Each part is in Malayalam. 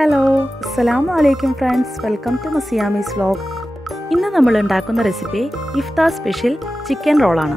ഹലോ അസ്സലാമു അലൈക്കും friends welcome to Masiyamees vlog ഇന്ന് നമ്മൾ ഉണ്ടാക്കുന്ന റെസിപ്പി ഇഫ്താർ സ്പെഷ്യൽ ചിക്കൻ റോളാണ്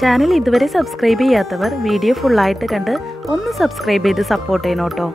ചാനൽ ഇതുവരെ സബ്സ്ക്രൈബ് ചെയ്യാത്തവർ വീഡിയോ ഫുള്ളായിട്ട് കണ്ട് ഒന്ന് സബ്സ്ക്രൈബ് ചെയ്ത് സപ്പോർട്ട് ചെയ്യണം കേട്ടോ.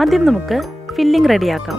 ആദ്യം നമുക്ക് ഫില്ലിംഗ് റെഡിയാക്കാം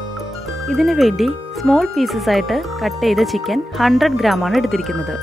ഇതിനു വേണ്ടി സ്മോൾ പീസസ് ആയിട്ട് കട്ട് ചെയ്ത ചിക്കൻ ഹൺഡ്രഡ് ഗ്രാമാണ് എടുത്തിരിക്കുന്നത്.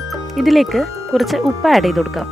ഇതിലേക്ക് കുറച്ച് ഉപ്പ് ആഡ് ചെയ്ത് കൊടുക്കാം.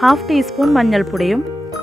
ഹാഫ് ടീസ്പൂൺ മഞ്ഞൾപ്പൊടിയും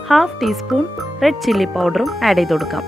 ഹാഫ് ടീസ്പൂൺ റെഡ് ചില്ലി പൗഡറും ആഡ് ചെയ്ത് കൊടുക്കാം.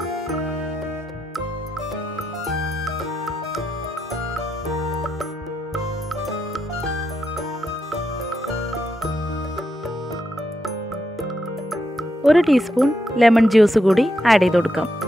ഒരു ടീസ്പൂൺ ലെമൺ ജ്യൂസ് കൂടി ആഡ് ചെയ്ത് കൊടുക്കാം.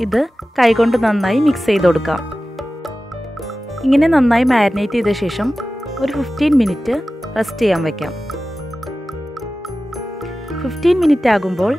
ഇത് കൈകൊണ്ട് നന്നായി മിക്സ് ചെയ്ത് കൊടുക്കാം. ഇങ്ങനെ നന്നായി മാരിനേറ്റ് ചെയ്ത ശേഷം ഒരു ഫിഫ്റ്റീൻ മിനിറ്റ് റെസ്റ്റ് ചെയ്യാൻ വയ്ക്കാം ഫിഫ്റ്റീൻ മിനിറ്റ് ആകുമ്പോൾ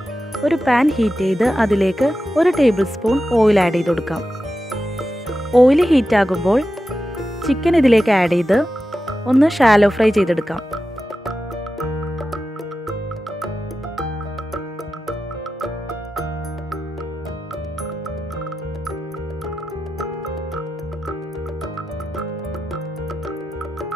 ഒരു പാൻ ഹീറ്റ് ചെയ്ത് അതിലേക്ക് ഒരു ടേബിൾ സ്പൂൺ ഓയിൽ ആഡ് ചെയ്ത് കൊടുക്കാം. ഓയിൽ ഹീറ്റ് ആകുമ്പോൾ ചിക്കൻ ഇതിലേക്ക് ആഡ് ചെയ്ത് ഒന്ന് ഷാലോ ഫ്രൈ ചെയ്തെടുക്കാം.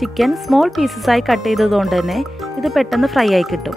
ചിക്കൻ സ്മോൾ പീസസ് ആയി കട്ട് ചെയ്തതുകൊണ്ട് തന്നെ ഇത് പെട്ടെന്ന് ഫ്രൈ ആയി കിട്ടും.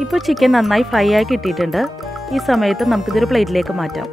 ഇപ്പോൾ ചിക്കൻ നന്നായി ഫ്രൈ ആയി കിട്ടിയിട്ടുണ്ട്. ഈ സമയത്ത് നമുക്കിതൊരു പ്ലേറ്റിലേക്ക് മാറ്റാം.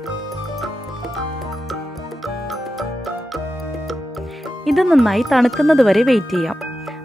ഇത് നന്നായി തണുക്കുന്നത് വരെ വെയിറ്റ് ചെയ്യാം.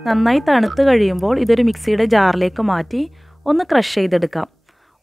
നന്നായി തണുത്ത് കഴിയുമ്പോൾ ഇതൊരു മിക്സിയുടെ ജാറിലേക്ക് മാറ്റി ഒന്ന് ക്രഷ് ചെയ്തെടുക്കാം.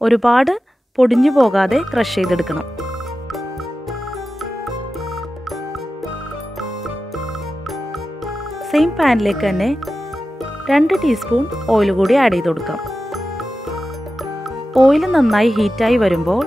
ഒരുപാട് പൊടിഞ്ഞു പോകാതെ ക്രഷ് ചെയ്തെടുക്കണം. സെയിം പാനിലേക്ക് തന്നെ രണ്ട് ടീസ്പൂൺ ഓയിൽ കൂടി ആഡ് ചെയ്ത് കൊടുക്കാം. ഓയിൽ നന്നായി ഹീറ്റായി വരുമ്പോൾ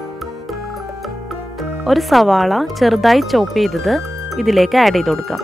ഒരു സവാള ചെറുതായി ചോപ്പ് ചെയ്തത് ഇതിലേക്ക് ആഡ് ചെയ്ത് കൊടുക്കാം.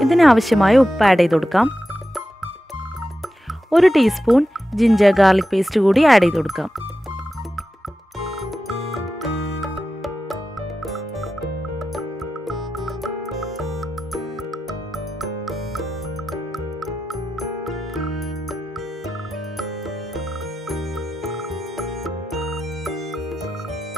ഇതിനാവശ്യമായ ഉപ്പ് ആഡ് ചെയ്ത് കൊടുക്കാം. ഒരു ടീസ്പൂൺ ജിഞ്ചർ ഗാർലിക് പേസ്റ്റ് കൂടി ആഡ് ചെയ്ത് കൊടുക്കാം.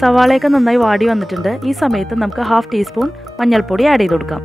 സവാളയൊക്കെ നന്നായി വാടി വന്നിട്ടുണ്ട്. ഈ സമയത്ത് നമുക്ക് ഹാഫ് ടീസ്പൂൺ മഞ്ഞൾപ്പൊടി ആഡ് ചെയ്ത് കൊടുക്കാം.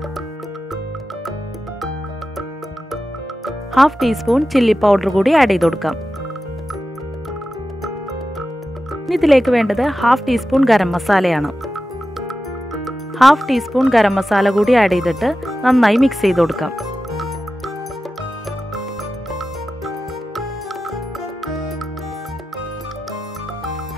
ഹാഫ് ടീസ്പൂൺ ചില്ലി പൗഡർ കൂടി ആഡ് ചെയ്ത് കൊടുക്കാം. ഇനി ഇതിലേക്ക് വേണ്ടത് ഹാഫ് ടീസ്പൂൺ ഗരം മസാലയാണ് ഹാഫ് ടീസ്പൂൺ ഗരം മസാല കൂടി ആഡ് ചെയ്തിട്ട് നന്നായി മിക്സ് ചെയ്ത് കൊടുക്കാം.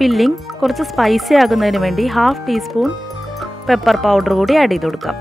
ഫില്ലിംഗ് കുറച്ച് സ്പൈസി ആകുന്നതിന് വേണ്ടി ഹാഫ് ടീസ്പൂൺ പെപ്പർ പൗഡർ കൂടി ആഡ് ചെയ്ത് കൊടുക്കാം.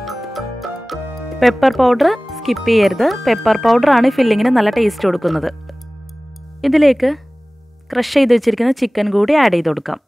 പെപ്പർ പൗഡർ സ്കിപ്പ് ചെയ്യരുത്. പെപ്പർ പൗഡർ ആണ് ഫില്ലിങ്ങിന് നല്ല ടേസ്റ്റ് കൊടുക്കുന്നത്. ഇതിലേക്ക് ക്രഷ് ചെയ്ത് വെച്ചിരിക്കുന്ന ചിക്കൻ കൂടി ആഡ് ചെയ്ത് കൊടുക്കാം.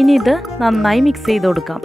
ഇനി ഇത് നന്നായി മിക്സ് ചെയ്ത് കൊടുക്കാം.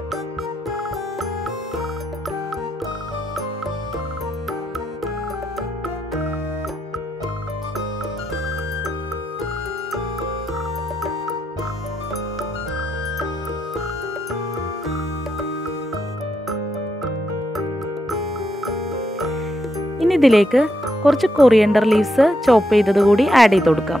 ഇനി ഇതിലേക്ക് കുറച്ച് കൊറിയണ്ടർ ലീവ്സ് ചോപ്പ് ചെയ്തത് കൂടി ആഡ് ചെയ്ത് കൊടുക്കാം.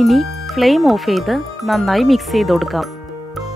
ഇനി ഫ്ലെയിം ഓഫ് ചെയ്ത് നന്നായി മിക്സ് ചെയ്ത് കൊടുക്കാം.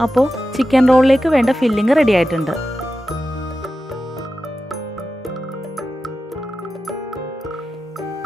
അപ്പോൾ ചിക്കൻ റോളിലേക്ക് വേണ്ട ഫില്ലിംഗ് റെഡി ആയിട്ടുണ്ട്.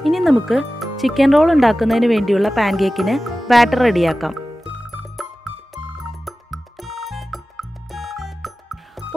ഇനി നമുക്ക് ചിക്കൻ റോൾ ഉണ്ടാക്കുന്നതിന് വേണ്ടിയുള്ള പാൻ കേക്കിന് ബാറ്റർ റെഡിയാക്കാം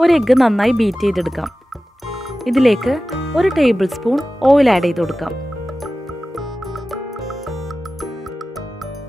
ഒരു എഗ്ഗ് നന്നായി ബീറ്റ് ചെയ്തെടുക്കാം. ഇതിലേക്ക് ഒരു ടേബിൾ സ്പൂൺ ഓയിൽ ആഡ് ചെയ്ത് കൊടുക്കാം.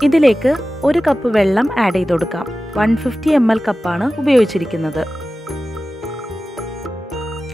ഇതിലേക്ക് ഒരു കപ്പ് വെള്ളം ആഡ് ചെയ്ത് കൊടുക്കാം. വൺ ഫിഫ്റ്റി എം എൽ കപ്പാണ് ഉപയോഗിച്ചിരിക്കുന്നത്.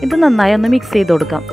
ഇത് നന്നായി ഒന്ന് മിക്സ് ചെയ്ത് കൊടുക്കാം.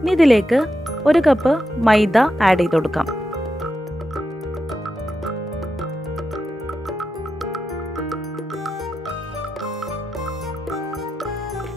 ഇനി ഇതിലേക്ക് ഒരു കപ്പ് മൈദ ആഡ് ചെയ്ത് കൊടുക്കാം.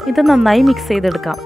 ഇത് നന്നായി മിക്സ് ചെയ്തെടുക്കാം.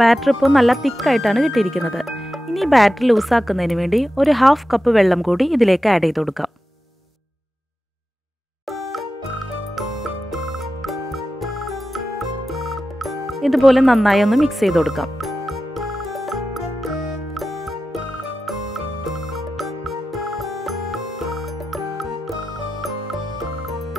ബാറ്റർ ഇപ്പോൾ നല്ല തിക്കായിട്ടാണ് കിട്ടിയിരിക്കുന്നത്. ഇനി ബാറ്റർ ലൂസാക്കുന്നതിന് വേണ്ടി ഒരു ഹാഫ് കപ്പ് വെള്ളം കൂടി ഇതിലേക്ക് ആഡ് ചെയ്ത് കൊടുക്കാം. ഇതുപോലെ നന്നായി ഒന്ന് മിക്സ് ചെയ്ത് കൊടുക്കാം.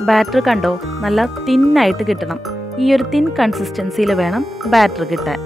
ബാറ്റർ കണ്ടോ? നല്ല തിന്നായിട്ട് കിട്ടണം. ഈ ഒരു തിൻ കൺസിസ്റ്റൻസിയിൽ വേണം ബാറ്റർ കിട്ടാൻ.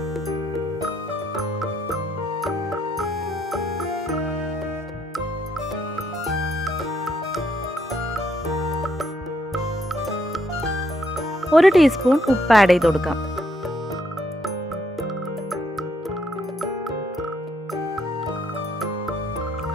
ഒരു ടീസ്പൂൺ ഉപ്പ് ആഡ് ചെയ്ത് കൊടുക്കാം.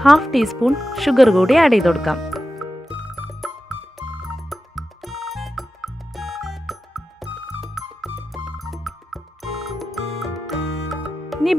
ഹാഫ് ടീസ്പൂൺ ഷുഗർ കൂടി ആഡ് ചെയ്ത് കൊടുക്കാം.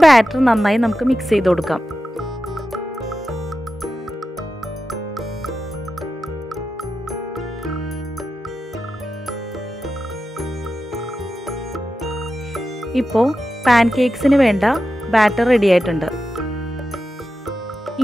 ബാറ്റർ നന്നായി നമുക്ക് മിക്സ് ചെയ്ത് കൊടുക്കാം. ഇപ്പോൾ പാൻ കേക്ക്സിന് വേണ്ട ബാറ്റർ റെഡി ആയിട്ടുണ്ട്.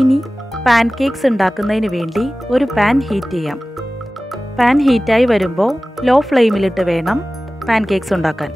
ഇനി പാൻ കേക്ക്സ് ഉണ്ടാക്കുന്നതിന് വേണ്ടി ഒരു പാൻ ഹീറ്റ് ചെയ്യാം. പാൻ ഹീറ്റായി വരുമ്പോൾ ലോ ഫ്ലെയിമിലിട്ട് വേണം പാൻ കേക്ക്സ് ഉണ്ടാക്കാൻ.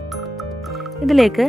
ഇതിലേക്ക്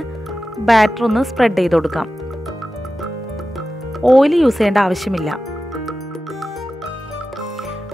ബാറ്റർ ഒന്ന് സ്പ്രെഡ് ചെയ്ത് കൊടുക്കാം. ഓയിൽ യൂസ് ചെയ്യേണ്ട ആവശ്യമില്ല.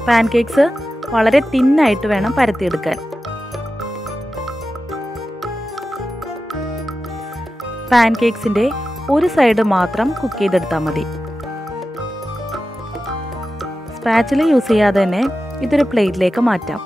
പാൻകേക്സ് വളരെ തിന്നായിട്ട് വേണം പരത്തിയെടുക്കാൻ. പാൻ കേക്ക്സിന്റെ ഒരു സൈഡ് മാത്രം കുക്ക് ചെയ്തെടുത്താൽ മതി. സ്പാച്ചിൽ യൂസ് ചെയ്യാതെ തന്നെ ഇതൊരു പ്ലേറ്റിലേക്ക് മാറ്റാം.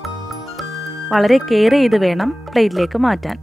വളരെ കെയർ ചെയ്ത് വേണം പ്ലേറ്റിലേക്ക് മാറ്റാൻ.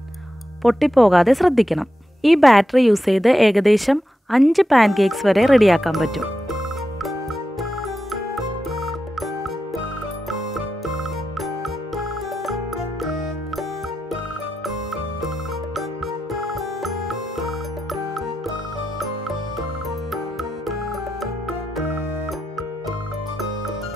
പൊട്ടിപ്പോകാതെ ശ്രദ്ധിക്കണം. ഈ ബാറ്ററി യൂസ് ചെയ്ത് ഏകദേശം അഞ്ച് പാൻ വരെ റെഡിയാക്കാൻ പറ്റും.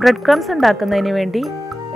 ബ്രെഡ് ക്രംസ് ഉണ്ടാക്കുന്നതിന് വേണ്ടി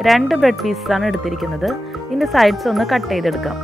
രണ്ട് ബ്രെഡ് പീസസാണ് എടുത്തിരിക്കുന്നത്. ഇതിന്റെ സൈഡ്സ് ഒന്ന് കട്ട് ചെയ്തെടുക്കാം.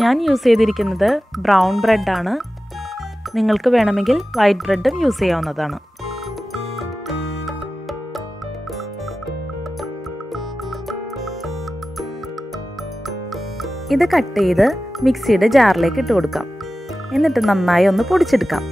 ഞാൻ യൂസ് ചെയ്തിരിക്കുന്നത് ബ്രൗൺ ബ്രെഡാണ് നിങ്ങൾക്ക് വേണമെങ്കിൽ വൈറ്റ് ബ്രെഡും യൂസ് ചെയ്യാവുന്നതാണ്. ഇത് കട്ട് ചെയ്ത് മിക്സിയുടെ ജാറിലേക്ക് ഇട്ട് കൊടുക്കാം. എന്നിട്ട് നന്നായി ഒന്ന് പൊടിച്ചെടുക്കാം.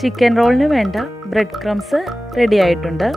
ചിക്കൻ റോളിന് വേണ്ട ബ്രെഡ് ക്രംസ് റെഡി ആയിട്ടുണ്ട്.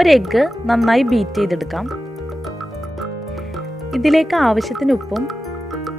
ഒരു എഗ്ഗ് നന്നായി ബീറ്റ് ചെയ്തെടുക്കാം. ഇതിലേക്ക് ആവശ്യത്തിന് ഉപ്പും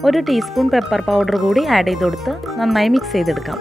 ഒരു ടീസ്പൂൺ പെപ്പർ പൗഡർ കൂടി ആഡ് ചെയ്ത് കൊടുത്ത് നന്നായി മിക്സ് ചെയ്തെടുക്കാം.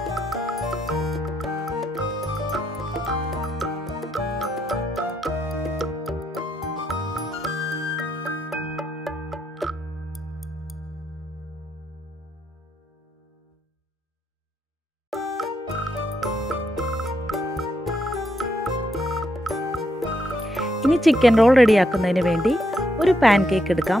ഇനി ചിക്കൻ റോൾ റെഡിയാക്കുന്നതിന് വേണ്ടി ഒരു പാൻ കേക്ക് എടുക്കാം.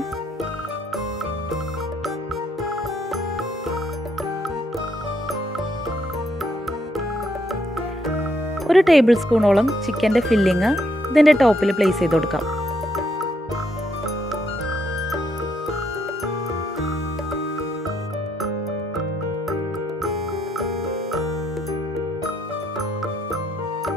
ഒരു ടേബിൾ സ്പൂണോളം ചിക്കന്റെ ഫില്ലിങ് ഇതിന്റെ ടോപ്പിൽ പ്ലേസ് ചെയ്ത് കൊടുക്കാം.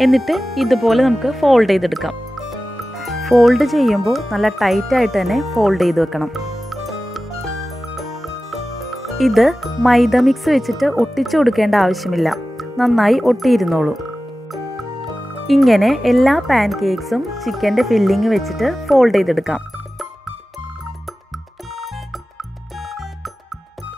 എന്നിട്ട് ഇതുപോലെ നമുക്ക് ഫോൾഡ് ചെയ്തെടുക്കാം. ഫോൾഡ് ചെയ്യുമ്പോൾ നല്ല ടൈറ്റായിട്ട് തന്നെ ഫോൾഡ് ചെയ്ത് വെക്കണം. ഇത് മൈദ മിക്സ് വെച്ചിട്ട് ഒട്ടിച്ചു കൊടുക്കേണ്ട ആവശ്യമില്ല. നന്നായി ഒട്ടിയിരുന്നോളൂ. ഇങ്ങനെ എല്ലാ പാൻ കേക്ക്സും ചിക്കന്റെ ഫില്ലിങ് വെച്ചിട്ട് ഫോൾഡ് ചെയ്തെടുക്കാം.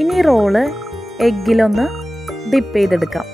ഇനി റോൾ എഗ്ഗിലൊന്ന് ഡിപ്പ് ചെയ്തെടുക്കാം.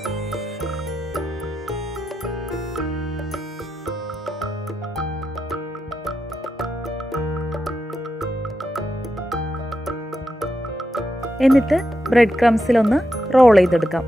എന്നിട്ട് ബ്രെഡ് ക്രംസിലൊന്ന് റോൾ ചെയ്തെടുക്കാം.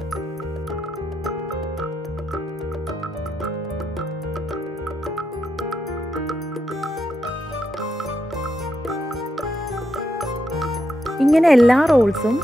ഇങ്ങനെ എല്ലാ റോൾസും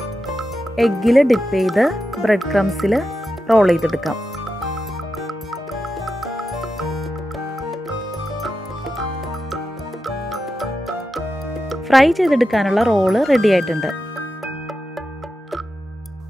എഗ്ഗിൽ ഡിപ്പ് ചെയ്ത് ബ്രെഡ് ക്രംസിൽ റോൾ ചെയ്തെടുക്കാം. ഫ്രൈ ചെയ്തെടുക്കാനുള്ള റോൾ റെഡി ആയിട്ടുണ്ട്.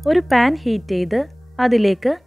ഒരു പാൻ ഹീറ്റ് ചെയ്ത് അതിലേക്ക്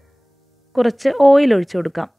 കുറച്ച് ഓയിൽ ഒഴിച്ചു കൊടുക്കാം.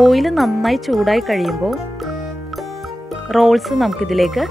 ഓയിൽ നന്നായി ചൂടായി കഴിയുമ്പോൾ റോൾസ് നമുക്കിതിലേക്ക്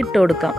ഇട്ട് കൊടുക്കാം.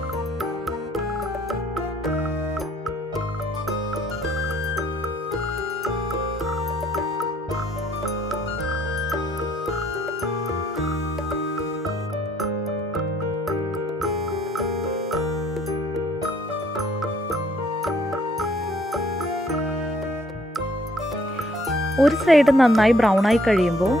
ഒരു സൈഡ് നന്നായി ബ്രൗൺ ആയി കഴിയുമ്പോൾ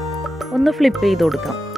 ഒന്ന് ഫ്ലിപ്പ് ചെയ്ത് കൊടുക്കാം.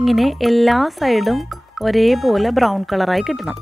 ഇങ്ങനെ എല്ലാ സൈഡും ഒരേപോലെ ബ്രൗൺ കളറായി കിട്ടണം.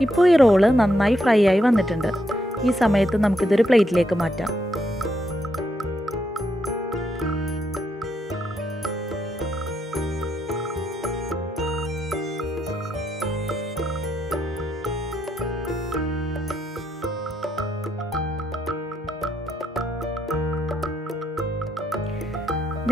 ഇപ്പോൾ ഈ റോൾ നന്നായി ഫ്രൈ ആയി വന്നിട്ടുണ്ട്. ഈ സമയത്ത് നമുക്കിതൊരു പ്ലേറ്റിലേക്ക് മാറ്റാം.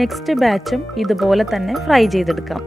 നെക്സ്റ്റ് ബാച്ചും ഇതുപോലെ തന്നെ ഫ്രൈ ചെയ്തെടുക്കാം.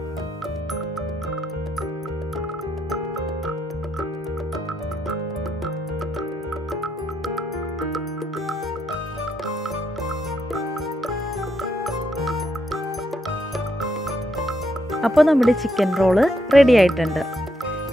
അപ്പോൾ നമ്മുടെ ചിക്കൻ റോൾ റെഡി ആയിട്ടുണ്ട്.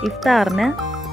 ഇഫ്താറിന്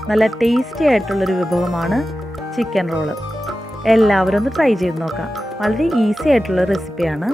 നല്ല ടേസ്റ്റി ആയിട്ടുള്ളൊരു വിഭവമാണ് ചിക്കൻ റോൾ എല്ലാവരും ഒന്ന് ട്രൈ ചെയ്ത് നോക്കാം. വളരെ ഈസി ആയിട്ടുള്ള റെസിപ്പിയാണ്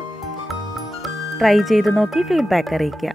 ട്രൈ ചെയ്ത് നോക്കി ഫീഡ്ബാക്ക് അറിയിക്കുക.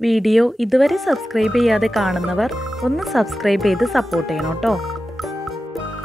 വീഡിയോ ഇതുവരെ സബ്സ്ക്രൈബ് ചെയ്യാതെ കാണുന്നവർ ഒന്ന് സബ്സ്ക്രൈബ് ചെയ്ത് സപ്പോർട്ട് ചെയ്യണം കേട്ടോ.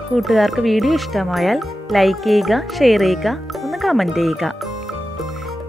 കൂട്ടുകാർക്ക് വീഡിയോ ഇഷ്ടമായാൽ ലൈക്ക് ചെയ്യുക ഷെയർ ചെയ്യുക ഒന്ന് കമന്റ് ചെയ്യുക.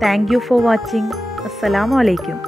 Thank you for watching. അസ്സലാമു അലൈക്കും.